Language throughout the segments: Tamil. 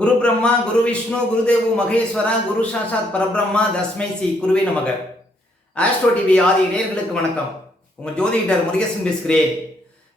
குரு பிரம்மா குரு விஷ்ணு குருதேவு மகேஸ்வரா குரு சாசாத் பரபிரம்மா தஸ்மை சி குருவே நமக. ஆஸ்ட்ரோ டிவி ஆதி நேர்களுக்கு வணக்கம். உங்கள் ஜோதிடர் முருகேசன் பேசுகிறேன்.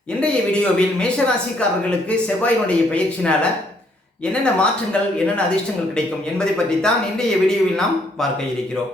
இன்றைய வீடியோவில் மேஷராசிக்காரர்களுக்கு செவ்வாயினுடைய பயிற்சினால என்னென்ன மாற்றங்கள் என்னென்ன அதிர்ஷ்டங்கள் கிடைக்கும் என்பதை பற்றி தான் இன்றைய வீடியோவில் நாம் பார்க்க இருக்கிறோம்.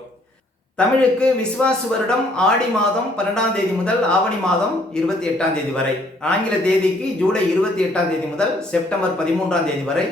தமிழுக்கு விஸ்வாசு வருடம் ஆடி மாதம் பன்னெண்டாம் தேதி முதல் ஆவணி மாதம் இருபத்தி எட்டாம் தேதி வரை. ஆங்கில தேதிக்கு ஜூலை இருபத்தி எட்டாம் தேதி முதல் செப்டம்பர் பதிமூன்றாம் தேதி வரை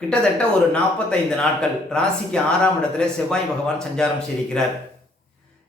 கிட்டத்தட்ட ஒரு நாற்பத்தைந்து நாட்கள் ராசிக்கு ஆறாம் இடத்துல செவ்வாய் பகவான் சஞ்சாரம் செய்திருக்கிறார்.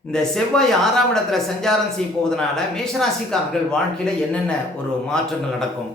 இந்த செவ்வாய் ஆறாம் இடத்துல சஞ்சாரம் செய்ய போவதனால மேஷராசிக்காரர்கள் வாழ்க்கையில் என்னென்ன ஒரு மாற்றங்கள் நடக்கும்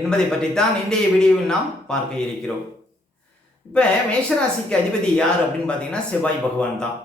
என்பதை பற்றித்தான் இன்றைய வீடியோவில் நாம் பார்க்க இருக்கிறோம். இப்போ மேஷராசிக்கு அதிபதி யார் அப்படின்னு பார்த்தீங்கன்னா செவ்வாய் பகவான் தான்.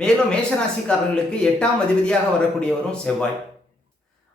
மேலும் மேஷராசிக்காரர்களுக்கு எட்டாம் அதிபதியாக வரக்கூடியவரும் செவ்வாய்.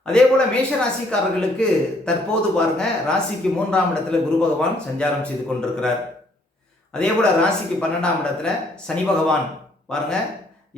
அதே போல மேஷராசிக்காரர்களுக்கு தற்போது பாருங்க ராசிக்கு மூன்றாம் இடத்துல குரு பகவான் சஞ்சாரம் செய்து கொண்டிருக்கிறார். அதே போல ராசிக்கு பன்னெண்டாம் இடத்துல சனி பகவான் பாருங்க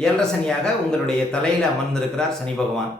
ஏழரை சனியாக உங்களுடைய தலையில அமர்ந்திருக்கிறார் சனி பகவான்.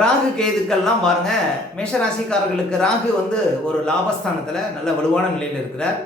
ராகு கேதுக்கள்லாம் பாருங்க மேஷராசிக்காரர்களுக்கு ராகு வந்து ஒரு லாபஸ்தானத்தில் நல்ல வலுவான நிலையில் இருக்கிறார்.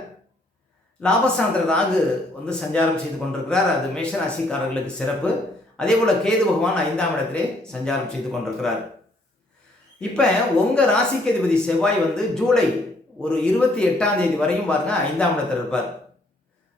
லாபஸ்தானத்தில் ராகு வந்து சஞ்சாரம் செய்து கொண்டிருக்கிறார். அது மேஷராசிக்காரர்களுக்கு சிறப்பு. அதே போல் கேது பகவான் ஐந்தாம் இடத்திலே சஞ்சாரம் செய்து கொண்டிருக்கிறார். இப்போ உங்கள் ராசிக்கு அதிபதி செவ்வாய் வந்து ஜூலை ஒரு இருபத்தி எட்டாம் தேதி வரையும் பாருங்க ஐந்தாம் இடத்துல இருப்பார்.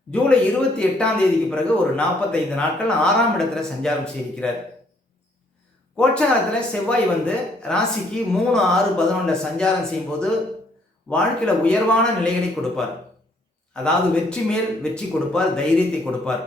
ஜூலை இருபத்தி எட்டாம் தேதிக்கு பிறகு ஒரு நாற்பத்தைந்து நாட்கள் ஆறாம் இடத்துல சஞ்சாரம் செய்திருக்கிறார். கோச்சாரத்தில் செவ்வாய் வந்து ராசிக்கு மூணு ஆறு பதினொன்றில் சஞ்சாரம் செய்யும்போது வாழ்க்கையில் உயர்வான நிலைகளை கொடுப்பார். அதாவது வெற்றி மேல் வெற்றி கொடுப்பார் தைரியத்தை கொடுப்பார்.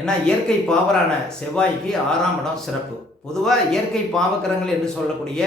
ஏன்னா இயற்கை பாவரான செவ்வாய்க்கு ஆறாம் இடம் சிறப்பு. பொதுவாக இயற்கை பாவக்கரங்கள் என்று சொல்லக்கூடிய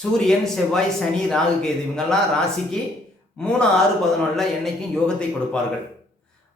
சூரியன் செவ்வாய் சனி ராகு கேது இவங்கெல்லாம் ராசிக்கு மூணு ஆறு பதினொன்றில் என்னைக்கும் யோகத்தை கொடுப்பார்கள்.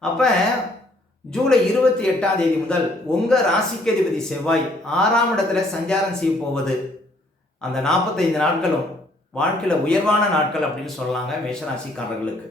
அப்போ ஜூலை இருபத்தி எட்டாம் தேதி முதல் உங்கள் ராசிக்கு அதிபதி செவ்வாய் ஆறாம் இடத்துல சஞ்சாரம் செய்ய போவது. அந்த நாற்பத்தைந்து நாட்களும் வாழ்க்கையில் உயர்வான நாட்கள் அப்படின்னு சொல்லலாங்க மேஷராசிக்காரர்களுக்கு.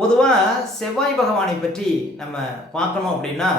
பொதுவாக செவ்வாய் பகவானை பற்றி நம்ம பார்க்கணும் அப்படின்னா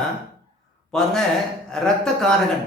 பாருங்க இரத்த காரகன்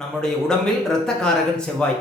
நம்முடைய உடம்பில் இரத்த காரகன் செவ்வாய்.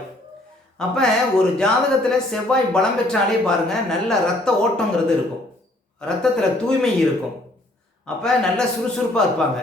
அப்போ ஒரு ஜாதகத்தில் செவ்வாய் பலம் பெற்றாலே பாருங்க நல்ல ரத்த ஓட்டங்கிறது இருக்கும். ரத்தத்தில் தூய்மை இருக்கும். அப்போ நல்ல சுறுசுறுப்பாக இருப்பாங்க.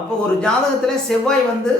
அப்போ ஒரு ஜாதகத்தில் செவ்வாய் வந்து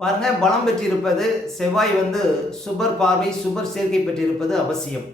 பாருங்க பலம் பெற்றிருப்பது செவ்வாய் வந்து சுபர் பார்வை சுபர் சேர்க்கை பெற்றிருப்பது அவசியம்.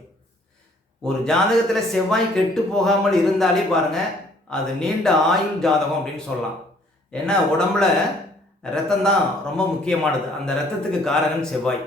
ஒரு ஜாதகத்தில் செவ்வாய் கெட்டு போகாமல் இருந்தாலே பாருங்க அது நீண்ட ஆயுள் ஜாதகம் அப்படின்னு சொல்லலாம். ஏன்னா உடம்புல ரத்தம் தான் ரொம்ப முக்கியமானது. அந்த ரத்தத்துக்கு காரகன் செவ்வாய்.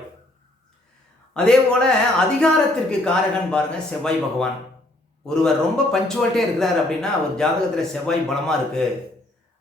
அதே போல் அதிகாரத்திற்கு காரகன் பாருங்கள் செவ்வாய் பகவான். ஒருவர் ரொம்ப பஞ்சுவாலிட்டியாக இருக்கிறார் அப்படின்னா அவர் ஜாதகத்தில் செவ்வாய் பலமாக இருக்குது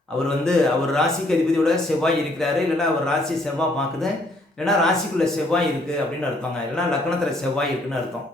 அவர் வந்து அவர் ராசிக்கு அதிபதியோட செவ்வாய் இருக்கிறாரு இல்லைன்னா அவர் ராசி செவ்வாய் பார்க்குது இல்லைன்னா ராசிக்குள்ளே செவ்வாய் இருக்குது அப்படின்னு அர்த்தங்க. இல்லைன்னா லக்னத்தில் செவ்வாய் இருக்குன்னு அர்த்தம்.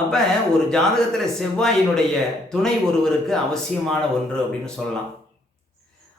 அப்போ ஒரு ஜாதகத்தில் செவ்வாயினுடைய துணை ஒருவருக்கு அவசியமான ஒன்று அப்படின்னு சொல்லலாம்.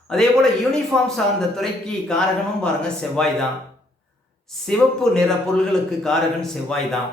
அதே போல் யூனிஃபார்ம் சார்ந்த துறைக்கு காரகனும் பாருங்கள் செவ்வாய் தான் சிவப்பு நிற பொருள்களுக்கு காரகன் செவ்வாய் தான்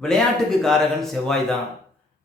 விளையாட்டுக்கு காரகன் செவ்வாய் தான்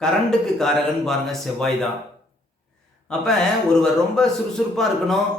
கரண்ட்டுக்கு காரகன் பாருங்கள் செவ்வாய் தான் அப்போ ஒருவர் ரொம்ப சுறுசுறுப்பாக இருக்கணும்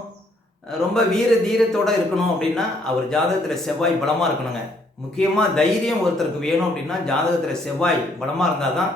ரொம்ப வீர தீரத்தோடு இருக்கணும் அப்படின்னா அவர் ஜாதகத்தில் செவ்வாய் பலமாக இருக்கணுங்க. முக்கியமாக தைரியம் ஒருத்தருக்கு வேணும் அப்படின்னா ஜாதகத்தில் செவ்வாய் பலமாக இருந்தால் தான்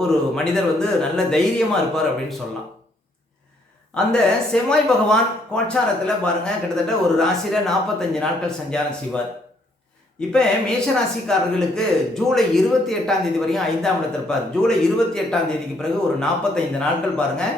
ஒரு மனிதர் வந்து நல்ல தைரியமாக இருப்பார் அப்படின்னு சொல்லலாம். அந்த செவ்வாய் பகவான் கோச்சாரத்தில் பாருங்கள் கிட்டத்தட்ட ஒரு ராசியில் நாற்பத்தஞ்சு நாட்கள் சஞ்சாரம் செய்வார். இப்போ மேஷராசிக்காரர்களுக்கு ஜூலை இருபத்தி எட்டாம் தேதி வரையும் ஐந்தாம் இடத்துல இருப்பார். ஜூலை இருபத்தி எட்டாம் தேதிக்கு பிறகு ஒரு நாற்பத்தைந்து நாட்கள் பாருங்கள்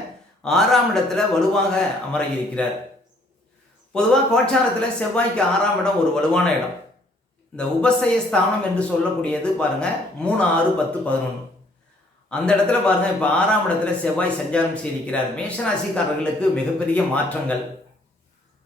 ஆறாம் இடத்துல வலுவாக அமர இருக்கிறார். பொதுவாக கோச்சாரத்தில் செவ்வாய்க்கு ஆறாம் இடம் ஒரு வலுவான இடம். இந்த உபசய ஸ்தானம் என்று சொல்லக்கூடியது பாருங்க மூணு ஆறு பத்து பதினொன்று அந்த இடத்துல பாருங்க இப்போ ஆறாம் இடத்துல செவ்வாய் சஞ்சாரம் செய்திருக்கிறார். மேஷராசிக்காரர்களுக்கு மிகப்பெரிய மாற்றங்கள்.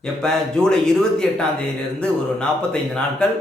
எப்போ? ஜூலை இருபத்தி எட்டாம் தேதியிலிருந்து ஒரு நாற்பத்தைந்து நாட்கள்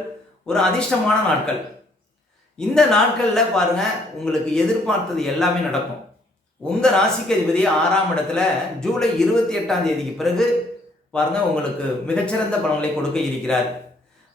ஒரு அதிர்ஷ்டமான நாட்கள். இந்த நாட்களில் பாருங்க உங்களுக்கு எதிர்பார்த்தது எல்லாமே நடக்கும். உங்கள் ராசிக்கு அதிபதி ஆறாம் இடத்துல ஜூலை இருபத்தி எட்டாம் தேதிக்கு பிறகு பாருங்க உங்களுக்கு மிகச்சிறந்த பலன்களை கொடுக்க இருக்கிறார்.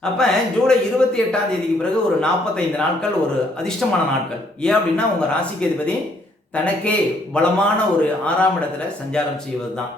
அப்போ ஜூலை இருபத்தி எட்டாம் தேதிக்கு பிறகு ஒரு நாற்பத்தைந்து நாட்கள் ஒரு அதிர்ஷ்டமான நாட்கள். ஏன் அப்படின்னா உங்கள் ராசிக்கு அதிபதி தனக்கே பலமான ஒரு ஆறாம் இடத்துல சஞ்சாரம் செய்வது தான்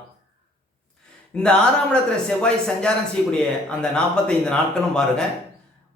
இந்த ஆறாம் இடத்துல செவ்வாய் சஞ்சாரம் செய்யக்கூடிய அந்த நாற்பத்தைந்து நாட்களும் பாருங்க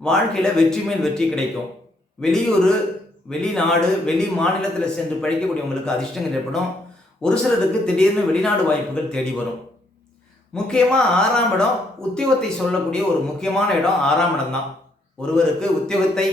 வாழ்க்கையில் வெற்றி மேல் வெற்றி கிடைக்கும். வெளியூர் வெளிநாடு வெளி மாநிலத்தில் சென்று பழிக்கக்கூடியவங்களுக்கு அதிர்ஷ்டங்கள் ஏற்படும். ஒரு சிலருக்கு திடீர்னு வெளிநாடு வாய்ப்புகள் தேடி வரும். முக்கியமாக ஆறாம் இடம் உத்தியோகத்தை சொல்லக்கூடிய ஒரு முக்கியமான இடம் ஆறாம் இடம் தான் ஒருவருக்கு உத்தியோகத்தை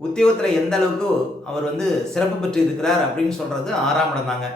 உத்தியோகத்தில் எந்த அளவுக்கு அவர் வந்து சிறப்பு பெற்று இருக்கிறார் அப்படின்னு சொல்கிறது ஆறாம் இடம் தாங்க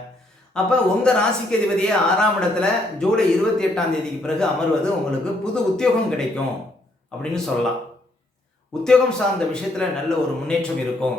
அப்போ உங்கள் ராசிக்கு அதிபதியே ஆறாம் இடத்துல ஜூலை இருபத்தி எட்டாம் தேதிக்கு பிறகு அமர்வது உங்களுக்கு புது உத்தியோகம் கிடைக்கும் அப்படின்னு சொல்லலாம். உத்தியோகம் சார்ந்த விஷயத்தில் நல்ல ஒரு முன்னேற்றம் இருக்கும்.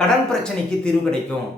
கடன் பிரச்சனைக்கு தீர்வு கிடைக்கும்.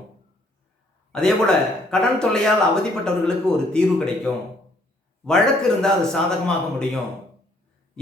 அதே போல் கடன் தொல்லையால் அவதிப்பட்டவர்களுக்கு ஒரு தீர்வு கிடைக்கும். வழக்கு இருந்தால் அது சாதகமாக முடியும்.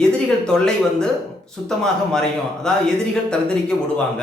எதிரிகள் தொல்லை வந்து சுத்தமாக மறையும். அதாவது எதிரிகள் தலதரிக்க விடுவாங்க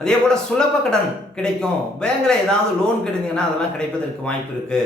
அதே போல் சுலப கடன் கிடைக்கும். பேங்கில் ஏதாவது லோன் கிடைந்தீங்கன்னா அதெல்லாம் கிடைப்பதற்கு வாய்ப்பு இருக்குது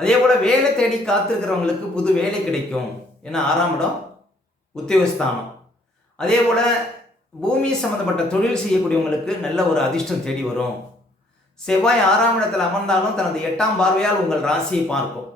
அதே போல் வேலை தேடி காத்திருக்கிறவங்களுக்கு புது வேலை கிடைக்கும். ஏன்னா ஆறாம் இடம் உத்தியோகஸ்தானம். அதே போல் பூமி சம்மந்தப்பட்ட தொழில் செய்யக்கூடியவங்களுக்கு நல்ல ஒரு அதிர்ஷ்டம் தேடி வரும். செவ்வாய் ஆறாம் இடத்தில் அமர்ந்தாலும் தனது எட்டாம் பார்வையால் உங்கள் ராசியை பார்க்கும்.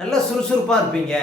நல்ல சுறுசுறுப்பாக இருப்பீங்க.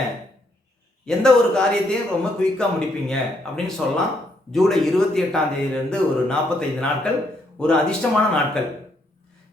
எந்த ஒரு காரியத்தையும் ரொம்ப குயிக்காக முடிப்பீங்க. அப்படின்னு சொல்லலாம். ஜூலை இருபத்தி எட்டாம் தேதியிலிருந்து ஒரு நாற்பத்தைந்து நாட்கள் ஒரு அதிர்ஷ்டமான நாட்கள்.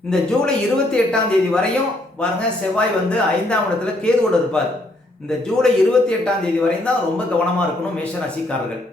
இந்த ஜூலை இருபத்தி எட்டாம் தேதி வரையும் பாருங்க செவ்வாய் வந்து ஐந்தாம் இடத்துல கேதுவோடு இருப்பார். இந்த ஜூலை இருபத்தி எட்டாம் தேதி வரையும் தான் ரொம்ப கவனமாக இருக்கணும் மேஷ ராசிக்காரர்கள்.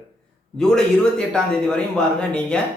ஜூலை இருபத்தி எட்டாம் தேதி வரையும் பாருங்க நீங்கள்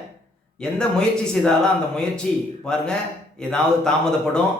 எந்த முயற்சி செய்தாலும் அந்த முயற்சி பாருங்க ஏதாவது தாமதப்படும்.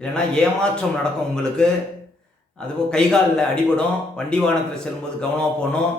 இல்லைன்னா ஏமாற்றம் நடக்கும் உங்களுக்கு. அதுவும் கை காலில் அடிபடும் வண்டி வாகனத்தில் செல்லும்போது கவனமாக போகணும்.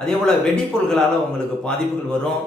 அதே போல் வெடிப்பொருள்களால் உங்களுக்கு பாதிப்புகள் வரும்.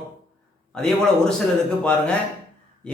அதே போல் ஒரு சிலருக்கு பாருங்கள்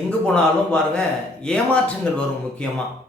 எங்கே போனாலும் பாருங்கள் ஏமாற்றங்கள் வரும் முக்கியமாக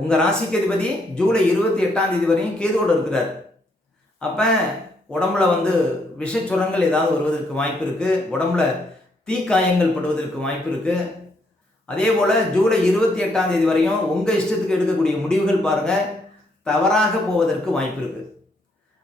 உங்கள் ராசிக்கு அதிபதி ஜூலை இருபத்தி எட்டாம் தேதி வரையும் கேதுவோடு இருக்கிறார். அப்போ உடம்புல வந்து விஷச்சுரங்கள் ஏதாவது வருவதற்கு வாய்ப்பு இருக்குது உடம்புல தீக்காயங்கள் படுவதற்கு வாய்ப்பு இருக்குது அதே போல் ஜூலை இருபத்தி எட்டாம் தேதி வரையும் உங்கள் இஷ்டத்துக்கு எடுக்கக்கூடிய முடிவுகள் பாருங்கள் தவறாக போவதற்கு வாய்ப்பு இருக்குது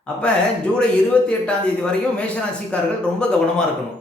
அப்போ ஜூலை இருபத்தி எட்டாம் தேதி வரையும் மேஷராசிக்காரர்கள் ரொம்ப கவனமாக இருக்கணும்.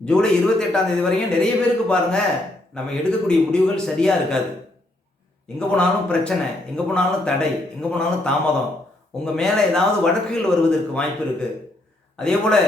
ஜூலை இருபத்தி எட்டாம் தேதி வரையும் நிறைய பேருக்கு பாருங்கள் நம்ம எடுக்கக்கூடிய முடிவுகள் சரியாக இருக்காது. எங்கே போனாலும் பிரச்சனை எங்கே போனாலும் தடை எங்கே போனாலும் தாமதம் உங்கள் மேலே ஏதாவது வழக்குகள் வருவதற்கு வாய்ப்பு இருக்குது அதே போல்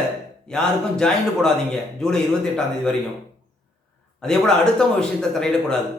யாருக்கும் ஜாயிண்ட் போடாதீங்க ஜூலை இருபத்தி எட்டாம் தேதி வரைக்கும் அதே போல் அடுத்தவங்க விஷயத்தை தலையிடக்கூடாது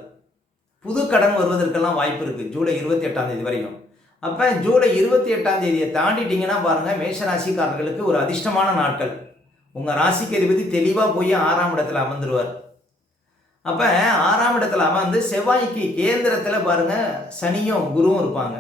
புது கடன் வருவதற்கெல்லாம் வாய்ப்பு இருக்குது ஜூலை இருபத்தி எட்டாம் தேதி வரைக்கும் அப்போ ஜூலை இருபத்தி எட்டாம் தேதியை தாண்டிட்டிங்கன்னா பாருங்கள் மேஷ ராசிக்காரர்களுக்கு ஒரு அதிர்ஷ்டமான நாட்கள். உங்கள் ராசிக்கு அதிபதி தெளிவாக போய் ஆறாம் இடத்துல அமர்ந்துருவார். அப்போ ஆறாம் இடத்துல அமர்ந்து செவ்வாய்க்கு கேந்திரத்தில் பாருங்கள் சனியும் குருவும் இருப்பாங்க.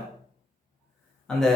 அந்த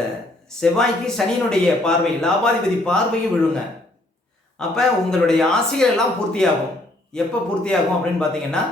செவ்வாய்க்கு சனியினுடைய பார்வை லாபாதிபதி பார்வையும் விழுங்க. அப்போ உங்களுடைய ஆசைகள் எல்லாம் பூர்த்தியாகும். எப்போ பூர்த்தியாகும் அப்படின்னு பார்த்தீங்கன்னா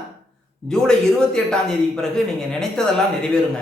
ஜூலை இருபத்தி எட்டாம் தேதிக்கு பிறகு நீங்கள் நினைத்ததெல்லாம் நிறைவேறுங்க.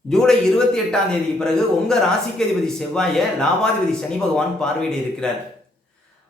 ஜூலை இருபத்தி எட்டாம் தேதிக்கு பிறகு உங்கள் ராசிக்கு அதிபதி செவ்வாயை லாபாதிபதி சனி பகவான் பார்வையிட இருக்கிறார்.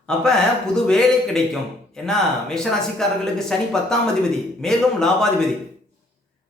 அப்போ புது வேலை கிடைக்கும். ஏன்னா மேஷராசிக்காரர்களுக்கு சனி பத்தாம் அதிபதி மேலும் லாபாதிபதி.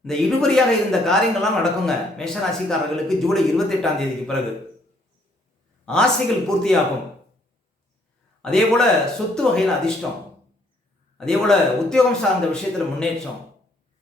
இந்த இழுபறியாக இருந்த காரியங்கள்லாம் நடக்குங்க மேஷராசிக்காரர்களுக்கு ஜூலை இருபத்தி எட்டாம் தேதிக்கு பிறகு. ஆசைகள் பூர்த்தியாகும். அதே போல சொத்து வகையில் அதிர்ஷ்டம். அதே போல் உத்தியோகம் சார்ந்த விஷயத்தில் முன்னேற்றம்.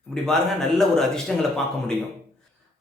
இப்படி பாருங்கள் நல்ல ஒரு அதிர்ஷ்டங்களை பார்க்க முடியும்.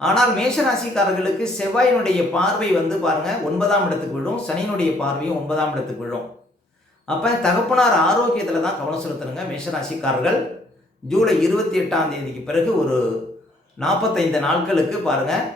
ஆனால் மேஷராசிக்காரர்களுக்கு செவ்வாயினுடைய பார்வை வந்து பாருங்கள் ஒன்பதாம் இடத்துக்கு விழும் சனியினுடைய பார்வையும் ஒன்பதாம் இடத்துக்கு விழும். அப்போ தகப்பனார் ஆரோக்கியத்தில் தான் கவனம் செலுத்தணுங்க மேஷராசிக்காரர்கள். ஜூலை இருபத்தி எட்டாம் தேதிக்கு பிறகு ஒரு நாற்பத்தைந்து நாட்களுக்கு பாருங்கள்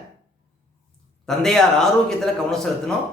தந்தையார் ஆரோக்கியத்தில் கவனம் செலுத்தணும்.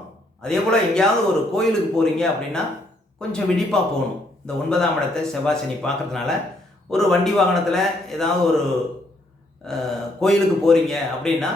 அதே போல் எங்கேயாவது ஒரு கோயிலுக்கு போகிறீங்க அப்படின்னா கொஞ்சம் விழிப்பாக போகணும். இந்த ஒன்பதாம் இடத்தை செவ்வாய் சனி பார்க்குறதுனால ஒரு வண்டி வாகனத்தில் ஏதாவது ஒரு கோயிலுக்கு போகிறீங்க அப்படின்னா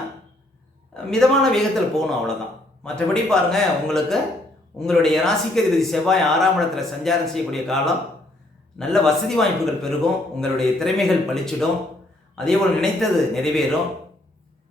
மிதமான வேகத்தில் போகணும் அவ்வளோதான் மற்றபடி பாருங்கள் உங்களுக்கு உங்களுடைய ராசிக்கு அதிபதி செவ்வாய் ஆறாம் இடத்துல சஞ்சாரம் செய்யக்கூடிய காலம் நல்ல வசதி வாய்ப்புகள் பெருகும் உங்களுடைய திறமைகள் பளிச்சிடும் அதே போல் நினைத்தது நிறைவேறும்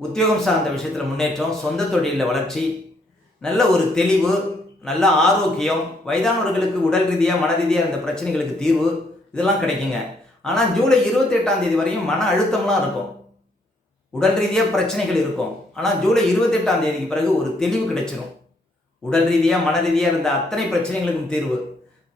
உத்தியோகம் சார்ந்த விஷயத்தில் முன்னேற்றம் சொந்த தொழிலில் வளர்ச்சி நல்ல ஒரு தெளிவு நல்ல ஆரோக்கியம் வயதானவர்களுக்கு உடல் ரீதியாக மன ரீதியாக இருந்த பிரச்சனைகளுக்கு தீர்வு இதெல்லாம் கிடைக்குங்க. ஆனால் ஜூலை இருபத்தி எட்டாம் தேதி வரையும் மன அழுத்தம்லாம் இருக்கும். உடல் ரீதியாக பிரச்சனைகள் இருக்கும். ஆனால் ஜூலை இருபத்தெட்டாம் தேதிக்கு பிறகு ஒரு தெளிவு கிடைச்சிரும். உடல் ரீதியாக மன ரீதியாக இருந்த அத்தனை பிரச்சனைகளுக்கும் தீர்வு.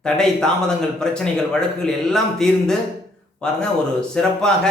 தடை தாமதங்கள் பிரச்சனைகள் வழக்குகள் எல்லாம் தீர்ந்து பாருங்கள் ஒரு சிறப்பாக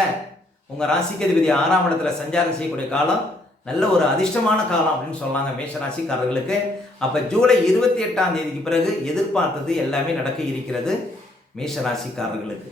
உங்கள் ராசிக்கு அதிபதி ஆறாம் இடத்துல சஞ்சாரம் செய்யக்கூடிய காலம் நல்ல ஒரு அதிர்ஷ்டமான காலம் அப்படின்னு சொல்லாங்க மேஷராசிக்காரர்களுக்கு. அப்போ ஜூலை இருபத்தி எட்டாம் தேதிக்கு பிறகு எதிர்பார்த்தது எல்லாமே நடக்க இருக்கிறது மேஷராசிக்காரர்களுக்கு.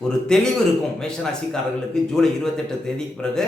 ஒரு தெளிவு இருக்கும் மேஷராசிக்காரர்களுக்கு ஜூலை இருபத்தெட்டு தேதிக்கு பிறகு.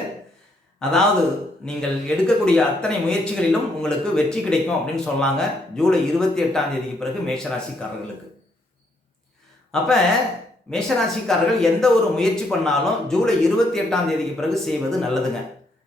அதாவது நீங்கள் எடுக்கக்கூடிய அத்தனை முயற்சிகளிலும் உங்களுக்கு வெற்றி கிடைக்கும் அப்படின்னு சொன்னாங்க ஜூலை இருபத்தி எட்டாம் தேதிக்கு பிறகு மேஷராசிக்காரர்களுக்கு. அப்போ மேஷராசிக்காரர்கள் எந்த ஒரு முயற்சி பண்ணாலும் ஜூலை இருபத்தி எட்டாம் தேதிக்கு பிறகு செய்வது நல்லதுங்க.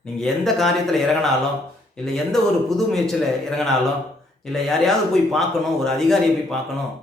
நீங்கள் எந்த காரியத்தில் இறங்கினாலும் இல்லை எந்த ஒரு புது முயற்சியில் இறங்கினாலும் இல்லை யாரையாவது போய் பார்க்கணும் ஒரு அதிகாரியை போய் பார்க்கணும்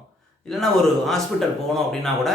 இல்லைன்னா ஒரு ஹாஸ்பிட்டல் போகணும் அப்படின்னா கூட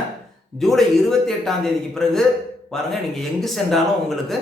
ஜூலை இருபத்தி எட்டாம் தேதிக்கு பிறகு பாருங்கள் நீங்கள் எங்கு சென்றாலும் உங்களுக்கு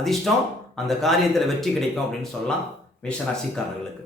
அதிர்ஷ்டம் அந்த காரியத்தில் வெற்றி கிடைக்கும் அப்படின்னு சொல்லலாம் மேஷராசிக்காரர்களுக்கு.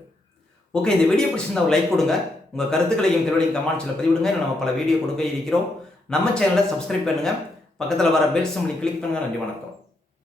ஓகே இந்த வீடியோ பிடிச்சிருந்தா ஒரு லைக் கொடுங்க. உங்கள் கருத்துக்களையும் கேள்வியும் கமெண்ட்ஸில் பதிவிடுங்க. இல்லை நம்ம பல வீடியோ கொடுக்க இருக்கிறோம். நம்ம சேனலை சப்ஸ்கிரைப் பண்ணுங்கள் பக்கத்தில் வர பெல் சிம்லி கிளிக் பண்ணுங்கள் நன்றி வணக்கம்.